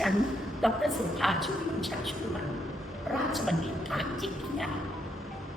ฉัน ดรสุภาชุมชาชุมันราชบัณฑิตทางจิตวิทยา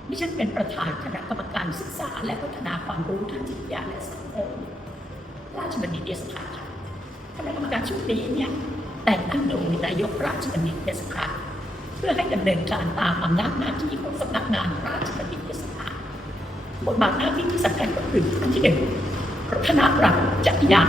ดิฉันเป็นประธานคณะกรรมการศึกษา และพัฒนาความรู้ทางจิตวิทยาและสังคมราชบัณฑิตยสภาค่ะคณะกรรมการชุดนี้เนี่ยแต่งตั้งโดยนายกราชบัณฑิตยสภาเพื่อให้ดำเนินการตามอำนาจหน้าที่ของสำนักงานราชบัณฑิตยสภาบทบาทหน้าที่ที่สำคัญก็คืออันที่หนึ่งคณะเราจะพยายาม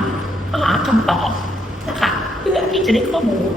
หาคำตอบนะคะ พื่อที่จะได้ข้อมูล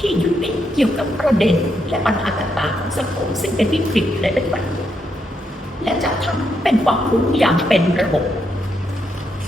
ที่ยุติเกี่ยวกับประเด็นและปัญหาต่างๆของสังคมซึ่งเป็นวิกฤตและเป็นปัญหาและจะทำเป็นความรู้อย่างเป็นระบบ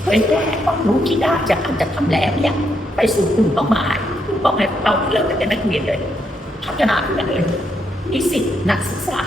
เผยแพร่ความรู้ที่ได้จากการจัดทำแล้วเนี่ยไปสู่กลุ่มเป้าหมายกลุ่มเป้าหมายเราเริ่มตั้งแต่นักเรียนเลยพัฒนาเพื่อนเลยนิสิตนักศึกษา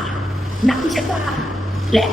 นักวิชาการและ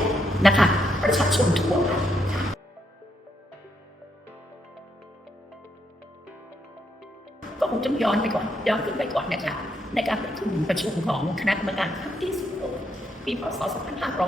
นะคะประชาชนทั่วไป คงต้องย้อนไปก่อน ย้อนขึ้นไปก่อนนะคะในการประชุมประชุมของคณะกรรมการครั้งที่16ปีพศ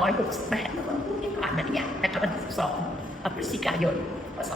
2568เมื่อวันพุธที่ผ่านมาเนี่ยนะคะวันที่12พฤศจิกายน พศ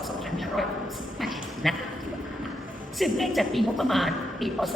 2568นะคะซึ่งเนื่องจากปีงบประมาณปีพศ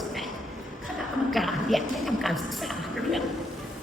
2568คณะกรรมการเนี่ยได้ทำการศึกษาเรื่อง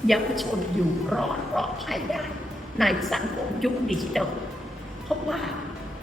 เยาวชนอยู่รอดปลอดภัยได้ ในสังคมยุคดิจิทัลพบว่า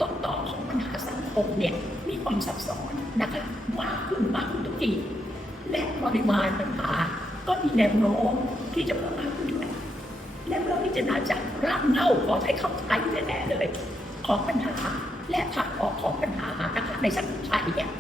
ต้นต่อของปัญหาสังคมเนี่ย มีความซับซ้อนนะคะมากขึ้นมากขึ้นทุกทีและปริมาณปัญหาก็มีแนวโน้มที่จะเพิ่มมากขึ้นด้วยและเมื่อพิจารณาจากรากเหง้าขอใช้คำไทยแน่ๆเลยของปัญหาและทางออกของปัญหานะคะในสังคมไทยเนี่ย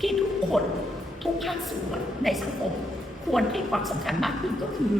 ที่ทุกคนทุกภาคส่วนในสังคมควรให้ความสำคัญมากขึ้นก็คือ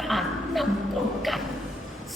การนำกลไก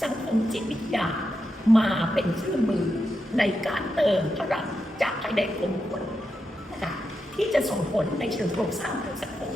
สังคมจิตวิทยามาเป็นเครื่องมือในการเติมพลัง จากภายในกลุ่มคนนะคะที่จะส่งผลในเชิงโครงสร้างทางสังคม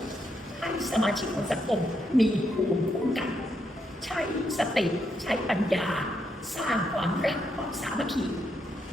ให้สมาชิกของสังคมมีภูมิคุ้มกัน ใช้สติใช้ปัญญา สร้างความรักความสามัคคี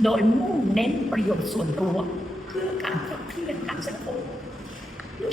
โดยมุ่งเน้นประโยชน์ส่วนรวมเพื่อการขับเคลื่อนทางสังคม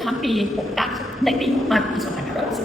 ทางปี69ในปีประมาณปี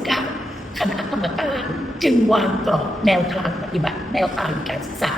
2569คณะกรรมการจึงวางกรอบแนวทางปฏิบัติ แนวทางการศึกษา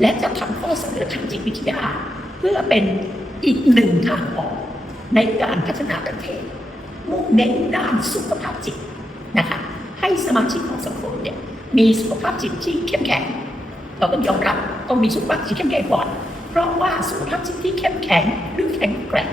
และจะทำข้อเสนอทางจิตวิทยา เพื่อเป็นอีกหนึ่งทางออกในการพัฒนาประเทศมุ่งเน้นด้านสุขภาพจิตนะคะให้สมาชิกของสังคมเนี่ยมีสุขภาพจิตที่เข้มแข็งเราต้องยอมรับต้องมีสุขภาพจิตเข้มแข็งก่อน เพราะว่าสุขภาพจิตที่เข้มแข็งหรือแข็งแกร่ง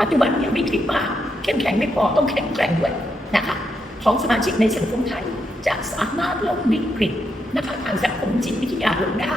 ปัจจุบันเนี่ยวิกฤตมากเข้มแข็งไม่พอต้องแข็งแกร่งด้วยนะคะของสมาชิกในสังคมไทยจะสามารถลดวิกฤตนะคะทางสังคมจิตวิทยาลงได้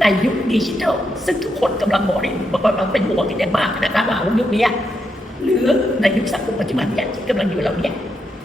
ในยุคดิจิทัลซึ่งทุกคนกำลังมองเห็นกำลังเป็นห่วงกันอย่างมากนะคะว่ายุคนี้หรือในยุคสังคมปัจจุบันเนี่ยที่กำลังอยู่เราเนี่ย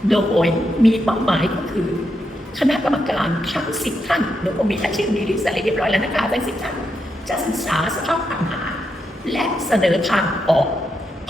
โดยมีเป้าหมายก็คือ คณะกรรมการทั้งสิบท่านเดี๋ยวก็มีรายชื่อมีลิสต์อะไรเรียบร้อยแล้วนะคะทั้งสิบท่านจะศึกษาสภาพปัญหา และเสนอทางออก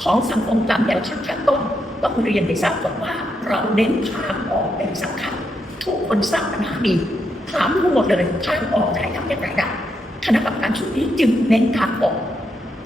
ของสังคมตามแนวทางขั้นต้นต้องเรียนในทราบก่อนว่าเราเน้นทางออกเป็นสำคัญทุกคนสร้างปัญหาดีถามทั้งหมดเลยทางออกไหนทำอย่างไรได้ ณะกรรมการชุดนี้จึงเน้นทางออก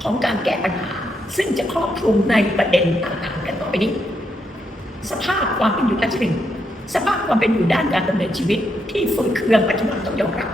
ของการแก้ปัญหา ซึ่งจะครอบคลุมในประเด็นต่างๆกันต่อไปนี้ สภาพความเป็นอยู่ด้านที่หนึ่งสภาพความเป็นอยู่ด้านการดำเนินชีวิต ที่ฝืดเคืองปัจจุบันต้องยอมรับ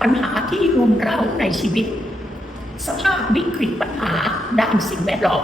ปัญหาที่รุมเร้าในชีวิต สภาพวิกฤตปัญหาด้านสิ่งแวดล้อม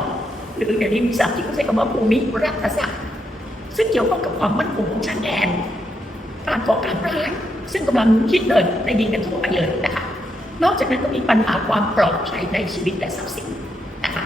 หรืออย่างนี้มีศัพท์ที่เขาใช้คำว่าภูมิรัฐศาสตร์ซึ่งเกี่ยวข้องกับความมั่นคงของชายแดนการก่อการร้ายซึ่งกำลังคิดเดินในดินกันทั่วไปเลยนะคะ นอกจากนั้นก็มีปัญหาความปลอดภัยในชีวิตและทรัพย์สินนะคะ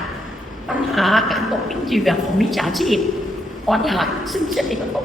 ปัญหาการตกเป็นเหยื่อของมิจฉาชีพออนไลน์ซึ่งจะเรียกว่า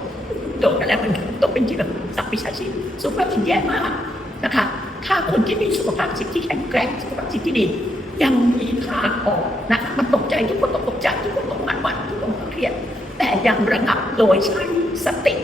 โดนแล้วมันตกเป็นเหยื่อสัพมิจฉาชีพสุขภาพจิตแย่มากนะคะ ถ้าคนที่มีสุขภาพจิตที่แข็งแกร่งสุขภาพจิตที่ดียังมีทางออกนะมันตกใจทุกคนตกตกใจทุกคนตกหวั่นหวั่นทุกคนเครียดแต่ยังระงับโดยใช้สติ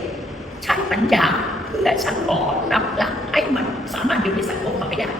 ใช้ปัญญาเพื่อชักออกรับหลักให้มันสามารถอยู่ในสังคมต่อไปได้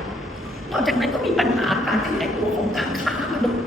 นอกจากนั้นก็มีปัญหาการขยายตัวของการค้ามนุษย์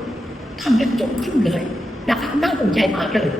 ทำกันจนขึ้นเลยนะคะน่าห่วงใยมากเลย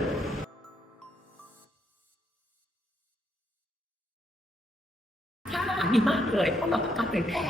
ถ้ามีมากเลยเพราะเราต้องการเผยแพร่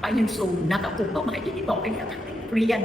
ไปยังสู่นะคะกลุ่มเป้าหมายที่ที่บอกไปแล้วทั้งเรียน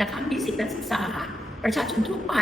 นะคะนิสิตนักศึกษา ประชาชนทั่วไป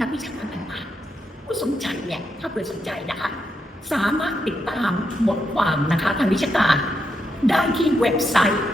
นักวิชาการต่างๆผู้สนใจเนี่ยถ้าเผื่อสนใจนะคะสามารถติดตามบทความนะคะทางวิชาการได้ที่เว็บไซต์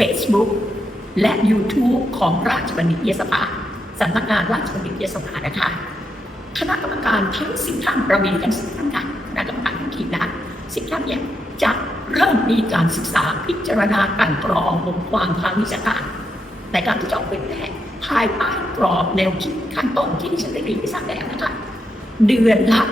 Facebook และ YouTube ของราชบัณฑิตยสภาสำนักงานราชวิทยสภานะคะคณะกรรมการทั้งสิบท่านเรามีกันสิบท่านค่ะคณะกรรมการทั้งทีนะสิบท่านเนี่ยจะเริ่มมีการศึกษาพิจารณากลันกรองบทความทางวิชาการในการที่จะออกเป็นแผนภายใต้กรอบแนวคิดขั้นต้นที่ดิฉันได้เรียนไปสร้างแล้วนะคะเดือนละ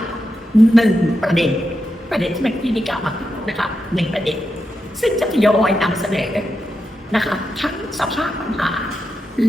หนึ่งประเด็น ประเด็นที่เป็นที่มีการมานะคะหนึ่งประเด็น ซึ่งจะทยอยนำเสนอ นะคะทั้งสภาพปัญหา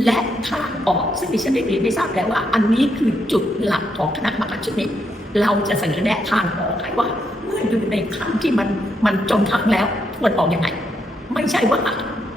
และทางออกซึ่งดิฉันได้เรียนได้ทราบแล้วว่า อันนี้คือจุดหลักของคณะกรรมการชุดนี้เราจะเสนอแนะทางออกให้ว่า เมื่ออยู่ในครั้งที่มันมันจนทางแล้วควรออกยังไง ไม่ใช่ว่า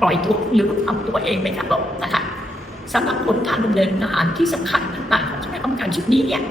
ปล่อยตัวหรือทำตัวเองไม่ทำหรอกนะคะสำหรับผลการดำเนินงานที่สำคัญต่างๆของคณะกรรมการชุดนี้เนี่ย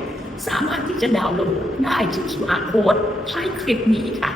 สามารถที่จะดาวน์โหลดได้ที่ QR code ท้ายคลิปนี้ค่ะ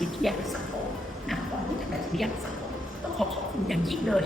จิตวิทยาและสังคมนะของผู้ทางด้านจิตวิทยาและสังคมต้องขอขอบคุณอย่างยิ่งเลย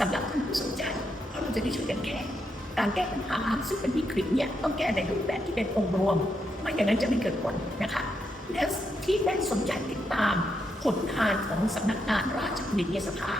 สำหรับท่านผู้สนใจเพราะเราจะได้ช่วยกันแก้การแก้ปัญหาซึ่งเป็นวิกฤตเนี่ยต้องแก้ในรูปแบบที่เป็นองค์รวมไม่อย่างนั้นจะไม่เกิดผลนะคะและที่ได้สนใจติดตามผลงานของสำนักงานราชวิทยสภา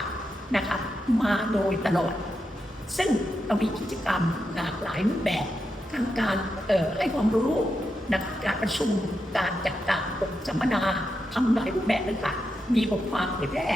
นะคะมาโดยตลอด ซึ่งเรามีกิจกรรมหลากหลายรูปแบบทั้งการให้ความรู้นะคะการประชุมการจัดการ สัมมนาทำหลายรูปแบบเลยค่ะมีบทความเผยแพร่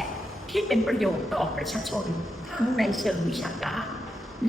ที่เป็นประโยชน์ต่อประชาชนทั้งในเชิงวิชาการ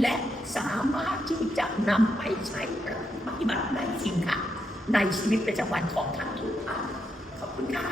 และสามารถที่จะนำไปใช้ปฏิบัติได้จริงค่ะ ในชีวิตประจำวันของท่านทุกท่านขอบคุณค่ะ